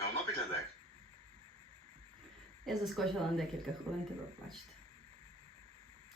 Давно підглядаєш? Я заскочила на декілька хвилин тебе побачити.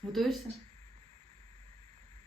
Готуєшся?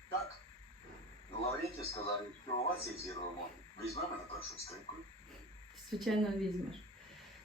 Так. Ну, Лаврентів сказав, що у вас є зірвемо. Візьмемо на першу скрипку. Звичайно, візьмеш.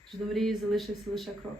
Що до мрії залишився лише крок.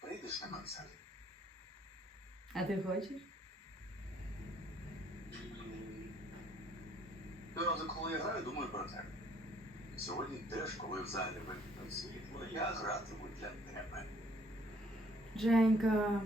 Прийдеш на концерт. А ти хочеш? Щоразу, коли я граю, думаю про тебе. Сьогодні теж, коли в залі вимкнуть світло, я гратиму для тебе. Женька,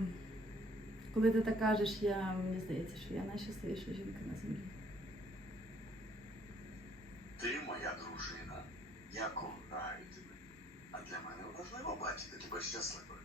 коли ти так кажеш, я, мені здається, що я найщасливіша жінка на землі. Ти моя дружина. Я кохаю тебе. А для мене важливо бачити тебе щасливою.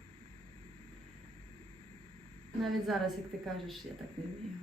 Навіть зараз, як ти кажеш, я так не вмію.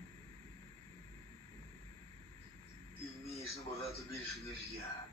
Ти вмієш набагато більше, ніж я.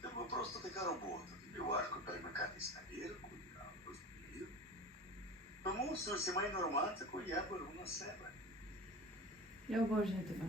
Тебе просто така робота. Тобі важко перемикатись на вірку, на розбір. Тому всю сімейну романтику я беру на себе. Я обожнюю тебе.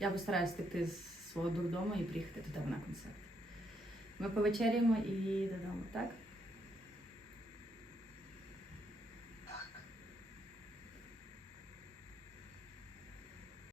Я постараюсь втекти з свого дурдому і приїхати до тебе на концерт. Ми повечеряємо і додому, так?